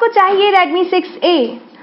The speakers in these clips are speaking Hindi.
आपको चाहिए Redmi 6A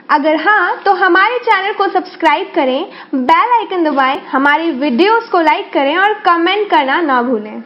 अगर हाँ तो हमारे चैनल को सब्सक्राइब करें बेल आइकन दबाएँ, हमारी वीडियोस को लाइक करें और कमेंट करना ना भूलें।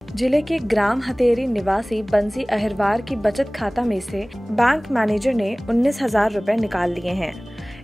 ज़िले के ग्राम हथेरी निवासी बंसी अहिरवार की बचत खाता में से बैंक मैनेजर ने उन्नीस हज़ार रूपए निकाल लिए हैं।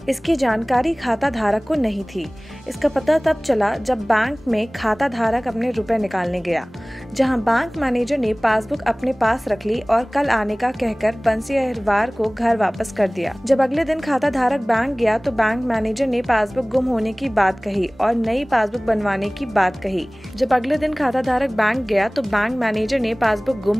इसकी जानकारी खाता धारक को नहीं थी। इसका पता तब चला जब बैंक में खाता धारक अपने रुपए निकालने गया, जहाँ बैंक मैनेजर ने पासबुक अपने पास रख ली और कल आने का कहकर बंसी अहिरवार को घर वापस कर दिया। जब अगले दिन खाता धारक बैंक गया तो बैंक मैनेजर ने पासबुक गुम होने की बात कही और नई पासबुक बनवाने की बात कही। जब अगले दिन खाता धारक बैंक गया तो बैंक मैनेजर ने पासबुक गुम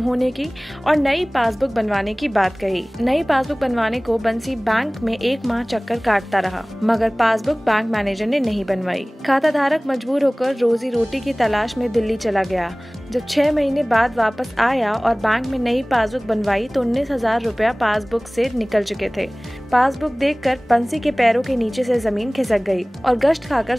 होने की और नई पासबुक बनवाने की बात कही। नई पासबुक बनवाने को बंसी बैंक में एक माह चक्कर काटता रहा, मगर पासबुक बैंक मैनेजर ने नहीं बनवाई। खाता धारक मजबूर होकर रोजी रोटी की तलाश में दिल्ली चला गया। जब छह महीने बाद वापस आया और बैंक में नई पासबुक बनवाई तो उन्नीस हज़ार रूपया पासबुक से निकल चुके थे। पासबुक देखकर पंसी के पैरों के नीचे से ज़मीन खिसक गई और गश्त खाकर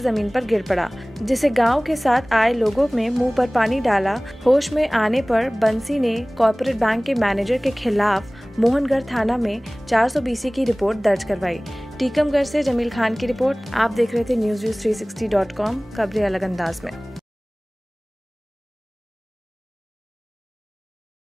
ज़मीन पर गिर पड़ा, जिसे गाँव के साथ आए लोगों में मुँह पर पानी डाला। होश में आने पर बंसी ने कॉरपोरेट बैंक के मैनेजर के खिलाफ मोहनगढ़ थाना में 400 की रिपोर्ट दर्ज करवाई। टीकमगढ़ से जमील खान की रिपोर्ट, आप देख रहे थे news views three sixty dot खबरें अलग अंदाज में।